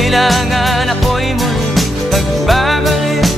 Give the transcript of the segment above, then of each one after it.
upang sinilangan ako'y muli nagbabalik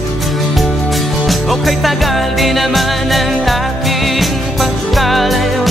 O kay tagal di naman ang aking pagkalayo.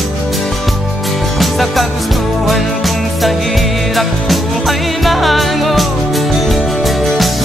Sa kagustuhan kong sa hirap buhay mahango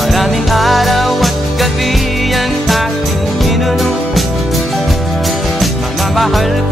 Maraming araw at gabi ang aking minuno. Mga mahal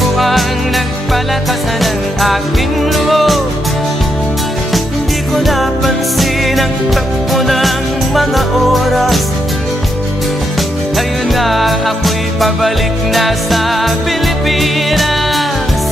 pabalik na sa Pilipinas.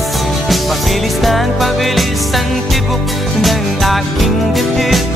Pabilis ng pabilis ang tibok ng aking dibdib.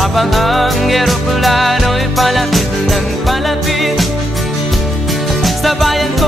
Habang ang eroplano'y palapit ng palapit. Sa bayan kong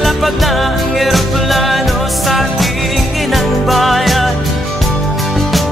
Lalapag na ang eroplano sa aking inang bayan.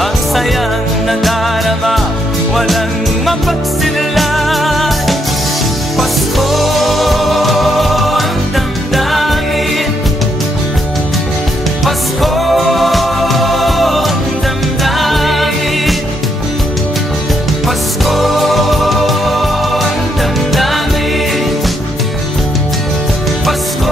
Ang sayang nadarama, walang mapagsinulan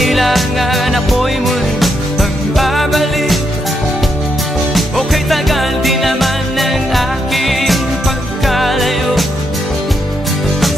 lupang sinilangan ako'y muli magbabalik. O kay tagal di naman ng aking pagkalayo.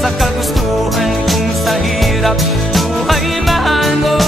Sa kagustuhan kong sa hirap buhay mahango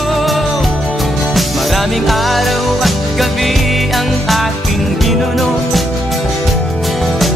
Maraming araw at gabi ang aking binuno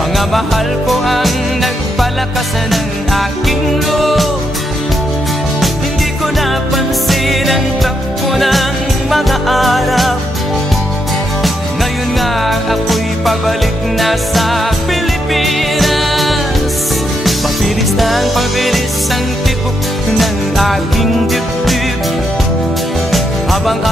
Mga mahal ko ang nagpalakasan ng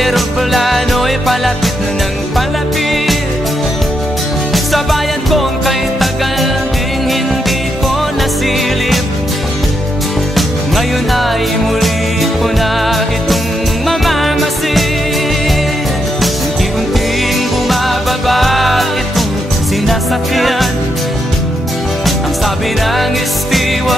quiero plano y para la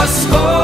Costco.